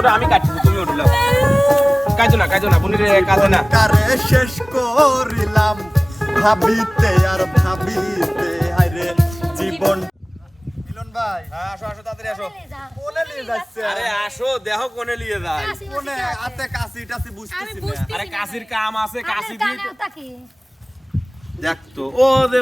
ওটা আমি কাটছি তুমি উঠলাম কাজো না কাজো না বুনিরে কাজে না। কারে শেষ করিলাম ভাবিতে আর ভাবিতে। হায়রে জীবন। মিলন ভাই। হ্যাঁ, আসো আসো তাড়াতাড়ি আসো। কোনে নিয়ে যাচ্ছে? আরে আসো দেখো কোনে নিয়ে যায়। কোনে? হাতে কাশি টাসি বুঝতেছি না। আরে কাশির কাম আছে কাশি দিয়ে তাকি দেখতো ও যে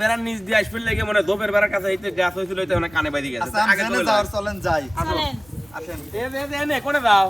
বেড়ার নিচ দিয়ে আসবে লেগে মনে দোপের বেড়ার কাছে গাছ হয়েছিল কানে বাইরে গেছে। আচ্ছা আগে। চলেন যাই। আসো। এ দে দে কোনে দাও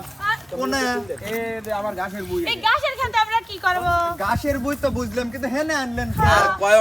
কোনে? এ দে আমার গাছের বুই এই গাছের খেতে আমরা কি করব? গাছের বই তো বুঝলাম কিন্তু হেনে আনলেন কি?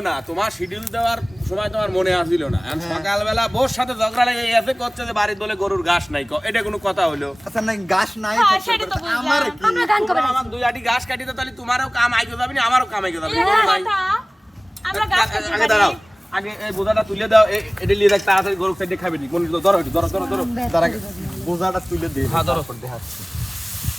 না তোমার শিডিউল দেওয়ার সময় তোমার মনে আসিল না। সকালবেলা বোর সাথে ঝগড়া লেগে গেছে করছে যে বাড়ির বলে গরুর ঘাস নাই ক- এটা কোনো কথা হইল? আচ্ছা না গাছ নাই হ্যাঁ। আমার দুই আটি ঘাস কাটি দাও, তাহলে তোমারও কাম আইকে যাবে না আমারও কাম আইকে যাবে না, আমরা আগে দাঁড়াও। আগে এই বোঝাটা তুলে দাও এটা নিয়ে দেখ তাড়াতাড়ি গরু সাইডে খাবে নি কোন ধরো একটু, ধরো ধরো ধরো। তারা বোঝাটা তুলে দিই হ্যাঁ ধরো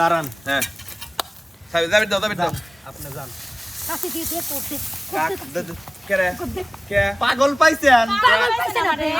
দাঁড়ান। হ্যাঁ। যাবে দাও যাবে দাও আপনি যান। দিয়ে দিয়ে করতে দে, দে। করতে পাগল পাইছেন?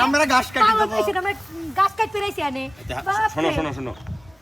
আমরা ঘাস কাটি দেবো আমরা গাছ কাট পেরাইছি আনে শোনো শোনো শোনো।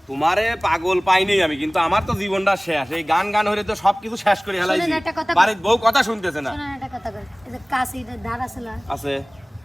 তোমারে পাগল পাইনি আমি কিন্তু আমার তো জীবনটা শেষ। এই গান গান হইলে তো সবকিছু শেষ করে হেলাইছি শোনেন বাড়ির বউ কথা শুনতেছে না। শোনা একটা কথা কই? এই যে কাশি ধার আছে না? আছে।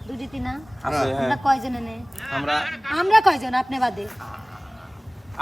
দুটি তিনা আছে হ্যাঁ। আমরা কয়জন এনে আমরা আমরা কয়জন? আপনি বাদে।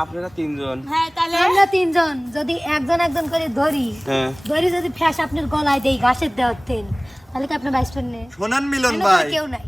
আপনারা তিনজন। হ্যাঁ তাহলে? আমরা তিনজন। যদি একজন একজন করে ধরি হ্যাঁ। ধরি যদি ফ্যাস আপনার গলায় দেই ঘাসের দেওয়ার তেল তাহলে কি আপনি বাইশ নে শোনান মিলন ভাই। কেউ নাই।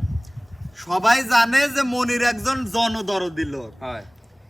সবাই জানে যে মনির একজন জনদর দিল হয়।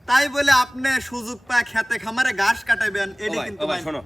তাই বলে আপনি সুযোগ পায় খেতে খামারে ঘাস কাটাইবেন ও এটি কিন্তু ভাই, শোনো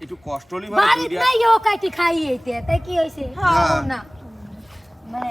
একটু কষ্ট হলি বাড়িতে নাই ও কাটি খাইয়ে এইতে তাই কি হইছে হ্যাঁ। না। মানে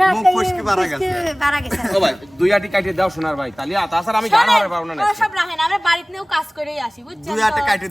না মুখ ফসকে বাড়া গেছে। বাড়া গেছে। ও ভাই দুই আটি কাটিয়ে দাও সোনার ভাই। তাহলে আর তাছাড়া আমি গান হবে পারব না সব রাখেন আমরা বাড়িতে নিয়েও কাজ করেই আসি বুঝছেন দুই আটে তো? কাটি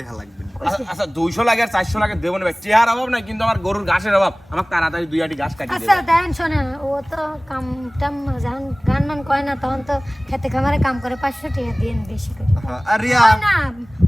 টাকা লাগবে। আচ্ছা, আচ্ছা দুইশো লাগে আর চারশো লাগে দেবো না ভাই। চেহার অভাব নাই কিন্তু আমার গরুর ঘাসের অভাব। আমার তাড়াতাড়ি দুই আটি ঘাস কাটিয়ে আচ্ছা দেন শোনেন ও তো কাম টাম যখন গান মান করে না তখন তো খেতে খামারে কাম করে পাঁচশো টাকা দিন বেশি করে। হ্যাঁ, আর রিয়া না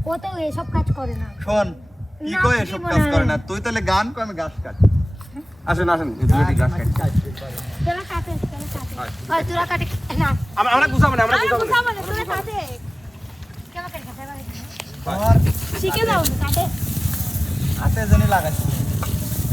ও তো এসব কাজ করে না। শোন কি কয় এসব কাজ করে না? তুই তাহলে গান কর আমি ঘাস কাটি। আসেন আসেন দুই আটি কাটি তোরা কাটে তোরা কাটে। হয়। তোরা কাটে না। আমরা গুছাবো না আমরা গুছাবো না। তোরা কাটে। কেমন কাটে? এবার শিখে কাটে। হাতে জানি লাগাইছি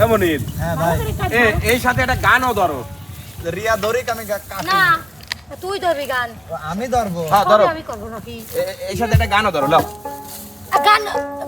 এমনই হ্যাঁ ভাই। এ এই সাথে একটা গানও ধরো। রিয়া ধরিক আমি কাটি। না তুই ধরবি গান। আমি ধরবো? হ্যাঁ ধরো। আমি করব নাকি? এই সাথে একটা গানও ধরো লাও আ, গান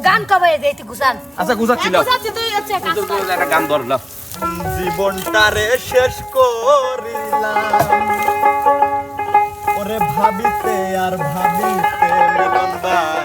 গান কবে দিতে গুছান? আচ্ছা গুছাচ্ছি এক লাও তুই। একটা গান ধরো লাও জীবনটারে শেষ করিলাম। ওরে ভাবিতে আর ভাবিতে মিলন ভাই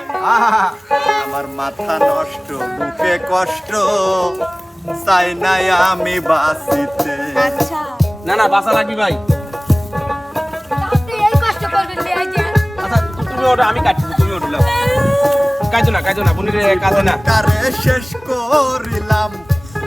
আমার মাথা নষ্ট বুকে কষ্ট। চাই নাই আমি বাঁচিতে। আচ্ছা। না না বাসা লাগবি ভাই। আচ্ছা তুমি ওটা আমি কাটছি তুমি ওটা কাজো না কাজো না বুনিরে কাজে না। শেষ করিলাম।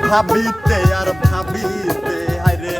ভাবিতে আর ভাবিতে আরে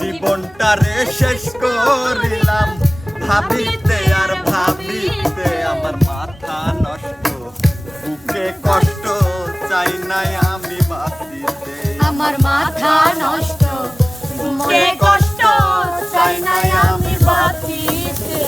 জীবনটা রে শেষ করিলাম। ভাবিতে আর ভাবিতে আমার মাথা নষ্ট বুকে কষ্ট চাই নাই আমি বাঁচিতে। আমার মাথা নষ্ট মনে কষ্ট চাই নাই আমি বাঁচিতে।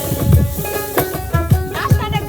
কাটেন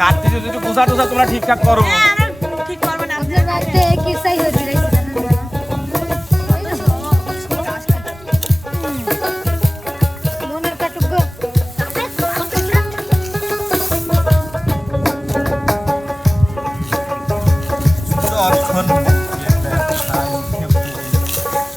কাটতে যদি একটু গুছা টুসা তোমরা ঠিকঠাক করো।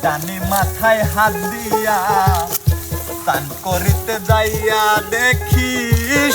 ডানে মাথায় হাত দিয়া স্নান করিতে যাইয়া দেখি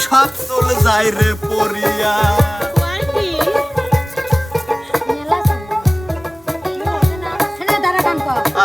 সব চুল যাই রে পড়িয়া।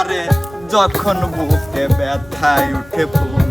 আরে যখন বুকে ব্যথায় উঠে ফুল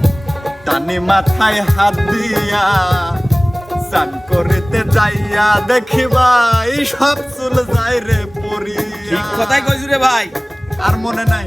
টানি মাথায় হাত দিয়া স্নান করিতে যাইয়া দেখি ভাই সব চুল যাই রে পড়ি কথাই কইছি রে ভাই। আর মনে নাই?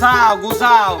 গুছাও গুছাও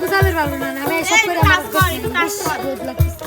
বুঝাতে পারব না আমি এসব এই, করে কাজ আমার কর, একটু কাজ কর। রোদ লাগতেছে।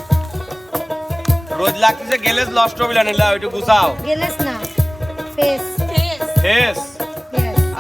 রোজ লাগতেছে গেলে নষ্ট হইলা নিলা একটু গুছাও গেলেস না ফেস। ফেস?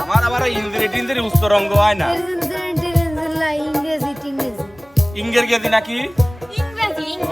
আমার আবার ইঞ্জিরি টিঞ্জিরি উচ্চ রঙ্গ হয় না। ইংরেজি গেদি নাকি?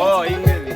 ও ইংরেজি।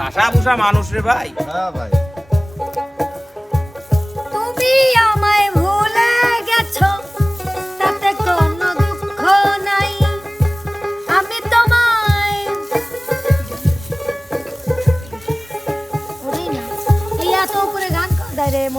ভাষা ভূষা মানুষ রে ভাই। হ্যাঁ ভাই। তুমি আমায়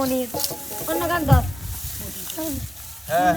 মনির অন্য গান ধর। হ্যাঁ।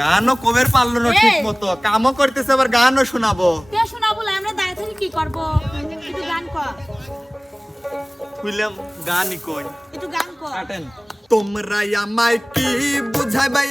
গানও কবের পারল না ঠিক মতো? কামও করতেছে আবার গানও শোনাবো। কে শোনা বলে আমরা দাঁড়িয়ে থেকে কি করব? একটু গান কর। খুইলাম গানই কই। একটু গান কর। কাটেন তোমরা আমায় কি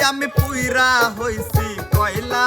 আমি পুইরা হইছি কয়লা।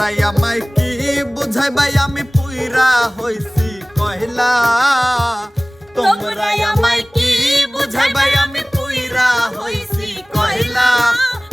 তোমরা আমায় কি বুঝাই ভাই আমি পুইরা হইছি কহিলা তোমরাই আমায় কি বুঝাই ভাই আমি পুইরা হইছি কহিলা,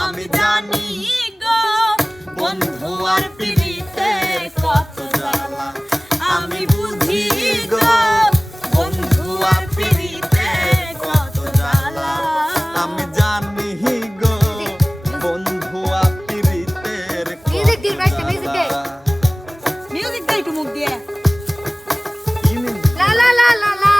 আমি জানি গো, বন্ধু আর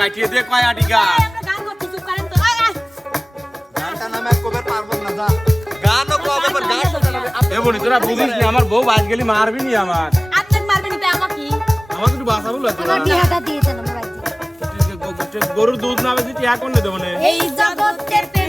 গান শোনাতে কয় আটি মনি তোরা বুঝিস না আমার বউ বাজ গেলি মারবি নি আমার। আমাকে। একটু আমার বাড়িতে গরুর দুধ না বেশি টিয়া করলে দেবো না। এই জগতে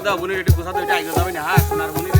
দাও বুনির একটু গুছা দাও এটা আগে যাবে না। হ্যাঁ সোনার বুনি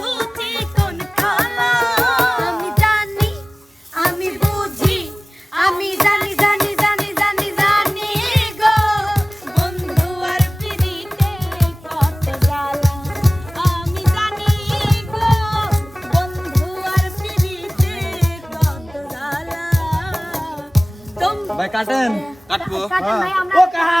ও কাহা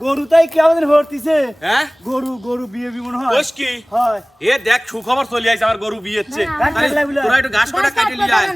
গরু তাই কেমন ভর্তিছে? হ্যাঁ? গরু গরু বিয়ে বিমন হয়। কোষ কি? হয়। এ দেখ সুখবর চলে আইছে আমার গরু বিয়েছে না, গাছ তাহলে কাটলা বলে। তোরা একটু ঘাস কাটা কাটে নিয়ে আয়।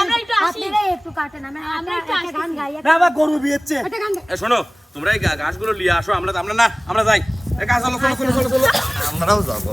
আমরা একটু আসি। একটু কাটেন আমি আমরা একটু একটা গান গাই। না আবার গরু বিয়েছে একটা এ শোনো তোমরা এই ঘাসগুলো নিয়ে আসো আমরা আমরা না আমরা যাই। এ কাজ চলো চলো চলো চলো চলো। আমরাও যাব।